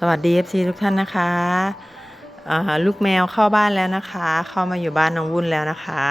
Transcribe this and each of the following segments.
สวัสดี FC ทุกท่านนะคะลูกแมวเข้าบ้านแล้วนะคะ เข้ามาอยู่บ้านน้องวุ่นแล้วนะคะ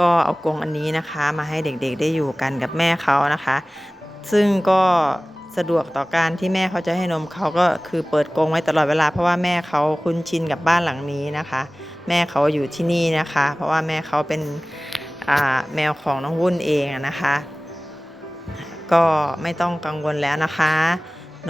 ก็เอากรงอันนี้นะคะ มาให้เด็กๆได้อยู่กันกับแม่เขานะคะ ซึ่งก็สะดวกต่อการที่แม่เขาจะให้นมเขาก็คือเปิดกรงไว้ตลอดเวลา เพราะว่าแม่เขาคุ้นชินกับบ้านหลังนี้นะคะ แม่เขาอยู่ที่นี่นะคะ เพราะว่าแม่เขาเป็นแมวของน้องวุ่นเองนะคะ ก็ไม่ต้องกังวลแล้วนะคะ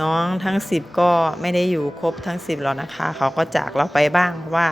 น้องทั้ง 10 ก็ไม่ได้อยู่ครบทั้ง 10หรอกนะคะ เขาก็จากเราไปบ้างเพราะว่า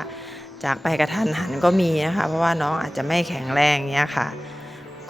จากไปกระทันหันก็มีนะคะ เพราะว่าน้องอาจจะไม่แข็งแรงเงี้ยค่ะ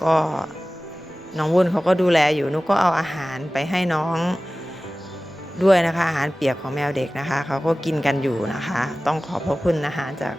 ก็น้องวุ่นเขาก็ดูแลอยู่นุกก็เอาอาหารไปให้น้องด้วยนะคะ อาหารเปียกของแมวเด็กนะคะ เขาก็กินกันอยู่นะคะ ต้องขอบพระคุณอาหารจาก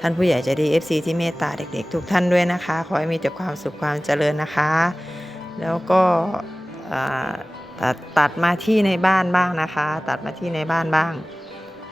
ท่านผู้ใหญ่ใจดี FC ที่เมตตาเด็กๆ ทุกท่านด้วยนะคะ ขอให้มีแต่ความสุขความเจริญนะคะ แล้วก็อ่า ตัดตัดมาที่ในบ้านบ้างนะคะ ตัดมาที่ในบ้านบ้าง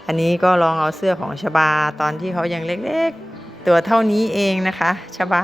อันนี้ก็ลองเอาเสื้อของชบาตอนที่เขายังเล็กๆ ตัวเท่านี้เองนะคะชบา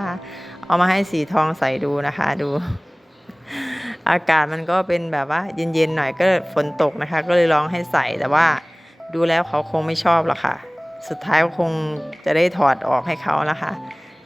เอามาให้สีทองใส่ดูนะคะ ดู อากาศมันก็เป็นแบบว่าเย็นๆหน่อยก็ฝนตกนะคะ ก็เลยลองให้ใส่แต่ว่า ดูแล้วเขาคงไม่ชอบหรอกค่ะ สุดท้ายก็คงจะได้ถอดออกให้เขานะคะ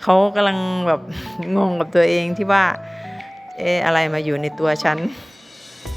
เขากำลังแบบงงกับตัวเองที่ว่า เอะอะไรมาอยู่ในตัวฉัน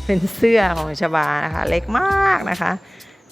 เป็นเสื้อของชบานะคะ เล็กมากนะคะ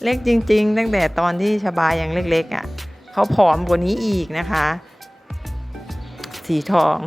เล็กจริง ๆ ตั้งแต่ตอนที่ชบายังเล็กๆอะ่ะเขาผอมกว่านี้อีกนะคะ สีทอง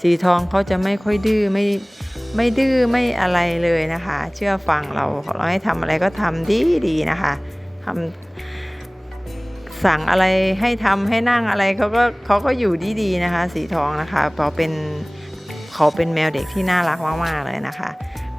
สีทองเขาจะไม่ค่อยดื้อไม่ไม่ดื้อไม่อะไรเลยนะคะ เชื่อฟังเราเราให้ทำอะไรก็ทำดีดีๆนะคะทำสั่งอะไรให้ทำให้นั่งอะไรเขาก็เขาก็อยู่ดีๆนะคะ สีทองนะคะพราะเป็น เขาเป็นแมวเด็กที่น่ารักมากๆเลยนะคะ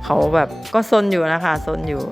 เขาแบบก็ซนอยู่นะคะซนอยู่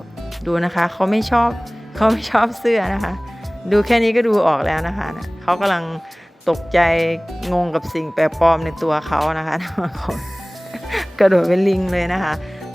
ดูนะคะเขาไม่ชอบเขาไม่ชอบเสื้อนะคะ ดูแค่นี้ก็ดูออกแล้วนะคะนะเขากำลังตกใจงงกับสิ่งแปลกปลอมในตัวเขานะคะเขากระโดดเป็นลิงเลยนะคะ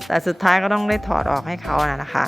แต่สุดท้ายก็ต้องได้ถอดออกให้เขานะนะคะ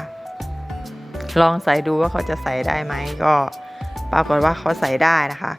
ลองใส่ดูว่าเขาจะใส่ได้ไหมก็ปรากฏว่าเขาใส่ได้นะคะ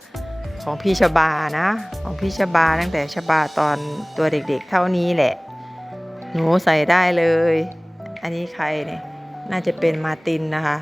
ของพี่ชบานะ ของพี่ชบาตั้งแต่ชบาตอนตัวเด็กๆ เท่านี้แหละ หนูใส่ได้เลย อันนี้ใครเนี่ย น่าจะเป็นมาตินนะคะ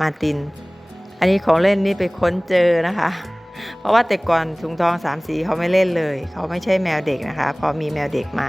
มาติน อันนี้ของเล่นนี่ไปค้นเจอนะคะ เพราะว่าแต่ก่อนถุงทองสามสีเขาไม่เล่นเลย เขาไม่ใช่แมวเด็กนะคะ พอมีแมวเด็กมา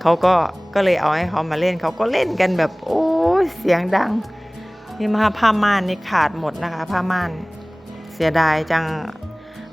เขาก็ ก็เลยเอาให้เขามาเล่น เขาก็เล่นกันแบบ โอ้เสียงดัง นี่มาผ้าม่านนี่ขาดหมดนะคะ ผ้าม่าน เสียดายจัง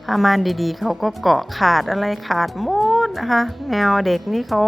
ผ้าม่านดีๆ เขาก็เกาะขาดอะไรขาดหมดนะคะ แมวเด็กนี่เขา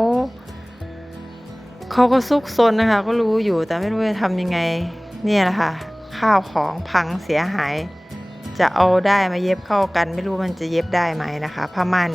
เขาก็ซุกซนนะคะ ก็รู้อยู่แต่ไม่รู้จะทำยังไงเนี่ยแหละค่ะ ข้าวของพังเสียหาย จะเอาได้มาเย็บเข้ากัน ไม่รู้มันจะเย็บได้ไหมนะคะผ้าม่าน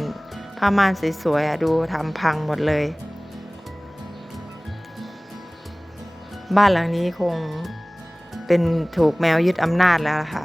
ผ้าม่านสวยๆอะดูทำพังหมดเลย บ้านหลังนี้คงเป็นถูกแมวยึดอำนาจแล้วล่ะค่ะ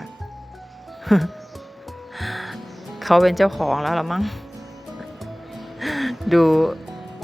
เขาเป็นเจ้าของแล้วละมั้งดู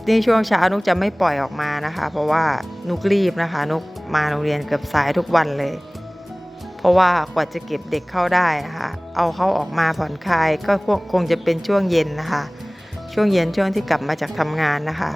นี่ช่วงเช้านุกจะไม่ปล่อยออกมานะคะ เพราะว่านุกรีบนะคะ นุกมาโรงเรียนเกือบสายทุกวันเลย เพราะว่ากว่าจะเก็บเด็กเข้าได้นะคะ เอาเขาออกมาผ่อนคลายก็คงจะเป็นช่วงเย็นนะคะ ช่วงเย็นช่วงที่กลับมาจากทำงานนะคะ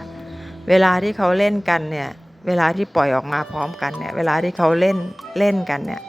เวลาที่เขาเล่นกันเนี่ย เวลาที่ปล่อยออกมาพร้อมกันเนี่ย เวลาที่เขาเล่นเล่นกันเนี่ย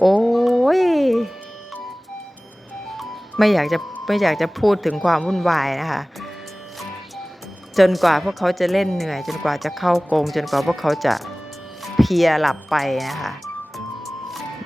โอ้ย ไม่อยากจะไม่อยากจะพูดถึงความวุ่นวายนะคะ จนกว่าพวกเขาจะเล่นเหนื่อย จนกว่าจะเข้ากง จนกว่าพวกเขาจะเพียหลับไปนะคะ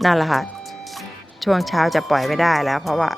นั่นแหละค่ะช่วงเช้าจะปล่อยไม่ได้แล้ว เพราะว่า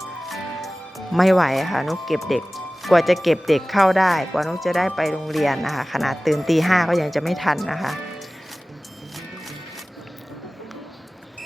ไม่ไหวค่ะนุกเก็บเด็กกว่าจะเก็บเด็กเข้าได้ กว่านุกจะได้ไปโรงเรียนนะคะขนาดตื่นตีห้าก็ยังจะไม่ทันนะคะ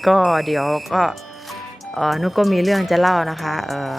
ก็เดี๋ยวก็ เออนุกก็มีเรื่องจะเล่านะคะเออ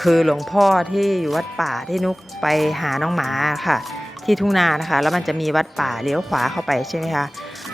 คือหลวงพ่อที่อยู่วัดป่าที่นุกไปหาน้องหมาค่ะ ที่ทุ่งนานะคะ แล้วมันจะมีวัดป่าเลี้ยวขวาเข้าไปใช่ไหมคะ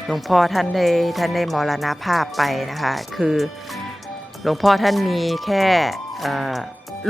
หลวงพ่อท่านได้ท่านได้มรณภาพไปนะคะ คือหลวงพ่อท่านมีแค่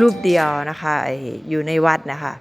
รูปเดียวนะคะออยู่ในวัดนะคะ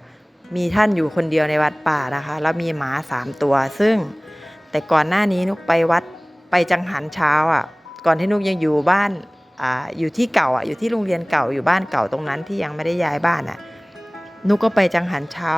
มีท่านอยู่คนเดียวในวัดป่านะคะ แล้วมีหมาสามตัว ซึ่งแต่ก่อนหน้านี้นุกไปวัดไปจังหันเช้าอะ ก่อนที่นุกยังอยู่บ้าน อยู่ที่เก่าอะอยู่ที่โรงเรียนเก่าอยู่บ้านเก่าตรงนั้นที่ยังไม่ได้ย้ายบ้านอะนุกก็ไปจังหันเช้า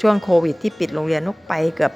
ช่วงโควิด ที่ปิดโรงเรียนนุกไปเกือบ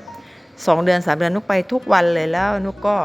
สองเดือนสามเดือนนุกไปทุกวันเลยแล้วนุกก็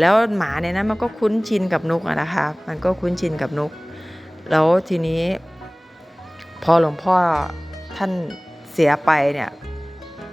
แล้วหมาเนี่ยนะมันก็คุ้นชินกับนุกนะคะ มันก็คุ้นชินกับนุก แล้วทีนี้ พอหลวงพ่อท่านเสียไปเนี่ย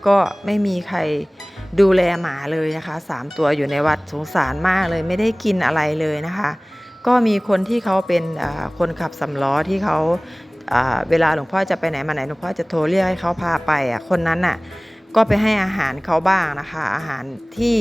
ก็ไม่มีใครดูแลหมาเลยนะคะสามตัวอยู่ในวัดสงสารมากเลย ไม่ได้กินอะไรเลยนะคะ ก็มีคนที่เขาเป็นคนขับสำล้อที่เขาเวลาหลวงพ่อจะไปไหนมาไหนหลวงพ่อจะโทรเรียกให้เขาพาไปอะคนนั้นน่ะก็ไปให้อาหารเขาบ้างนะคะ อาหารที่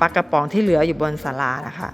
ปลากระป๋องที่เหลืออยู่บนศาลานะคะ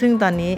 ซึ่งตอนนี้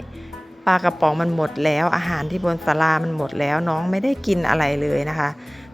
ปลากระป๋องมันหมดแล้ว อาหารที่บนศาลามันหมดแล้ว น้องไม่ได้กินอะไรเลยนะคะ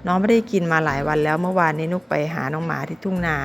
น้องไม่ได้กินมาหลายวันแล้วเมื่อวานนี้นุกไปหาน้องหมาที่ทุ่งนา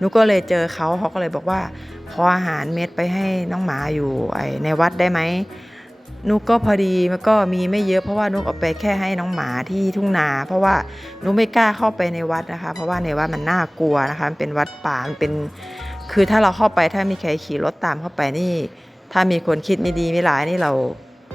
นุก็เลยเจอเขาเขาก็เลยบอกว่า ขออาหารเม็ดไปให้น้องหมาอยู่ในวัดได้ไหมนุกก็พอดีมันก็มีไม่เยอะเพราะว่านุกเอาไปแค่ให้น้องหมาที่ทุ่งนา เพราะว่านุกไม่กล้าเข้าไปในวัดนะคะ เพราะว่าในวัดมันน่ากลัวนะคะมันเป็นวัดป่ามันเป็น คือถ้าเราเข้าไปถ้ามีใครขี่รถตามเข้าไปนี่ ถ้ามีคนคิดไม่ดีไม่ร้ายนี่เรา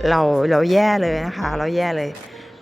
เราเราแย่เลยนะคะ เราแย่เลย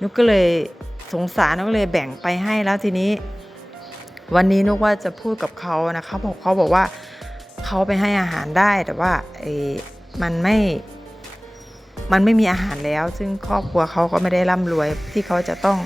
นุกก็เลยสงสารนุกก็เลยแบ่งไปให้แล้วทีนี้ วันนี้นุกว่าจะพูดกับเขานะเขาบอกเขาบอกว่าเขาไปให้อาหารได้แต่ว่าไอ้มันไม่ มันไม่มีอาหารแล้ว ซึ่งครอบครัวเขาก็ไม่ได้ร่ำรวยที่เขาจะต้อง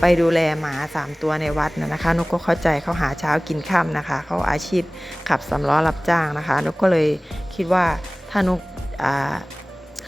ไปดูแลหมาสามตัวในวัดนะนะคะนุกก็เข้าใจเขาหาเช้ากินค่ำนะคะเขาอาชีพขับสำล้อรับจ้างนะคะนุกก็เลยคิดว่าถ้านุก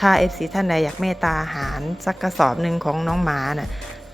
ค่าเอฟซีท่านใดอยากเมตตาอาหารสักกระสอบหนึ่งของน้องหมาน่ะ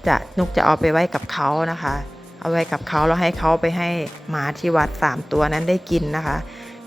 จะนุกจะเอาไปไว้กับเขานะคะ เอาไว้กับเขาแล้วให้เขาไปให้หมาที่วัดสามตัวนั้นได้กินนะคะ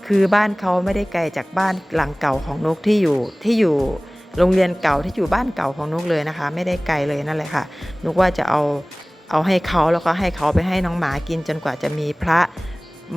คือบ้านเขาไม่ได้ไกลจากบ้านหลังเก่าของนกที่อยู่ที่อยู่โรงเรียนเก่าที่อยู่บ้านเก่าของนกเลยนะคะ ไม่ได้ไกลเลยนั่นแหละค่ะนกว่าจะเอาเอาให้เขาแล้วก็ให้เขาไปให้น้องหมากินจนกว่าจะมีพระ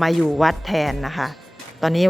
มาอยู่วัดแทนนะคะ ตอนนี้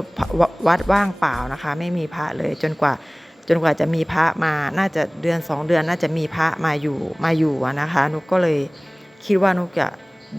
วัดว่างเปล่านะคะ ไม่มีพระเลยจนกว่าจนกว่าจะมีพระมา น่าจะเดือนสองเดือนน่าจะมีพระมาอยู่มาอยู่นะคะ นุกก็เลยคิดว่านุกจะ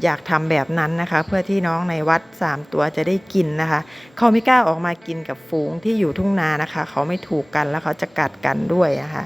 อยากทำแบบนั้นนะคะ เพื่อที่น้องในวัดสามตัวจะได้กินนะคะ เขาไม่กล้าออกมากินกับฝูงที่อยู่ทุ่งนานะคะ เขาไม่ถูกกันแล้วเขาจะกัดกันด้วยนะคะ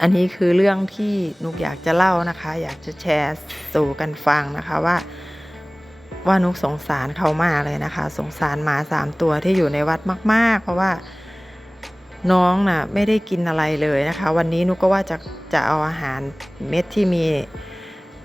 อันนี้คือเรื่องที่นุกอยากจะเล่านะคะ อยากจะแชร์สู่กันฟังนะคะว่า ว่านุกสงสารเขามากเลยนะคะ สงสารหมาสามตัวที่อยู่ในวัดมาก ๆ เพราะว่าน้องน่ะไม่ได้กินอะไรเลยนะคะ วันนี้นุกก็ว่าจะจะเอาอาหารเม็ดที่มี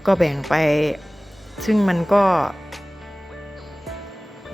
ก็แบ่งไป ซึ่งมันก็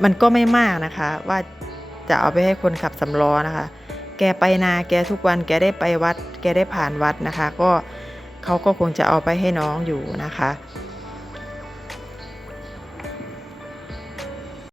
มันก็ไม่มากนะคะ ว่าจะเอาไปให้คนขับสำล้อนะคะ แกไปนาแกทุกวันแกได้ไปวัด แกได้ผ่านวัดนะคะ ก็เขาก็คงจะเอาไปให้น้องอยู่นะคะ